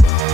Bye.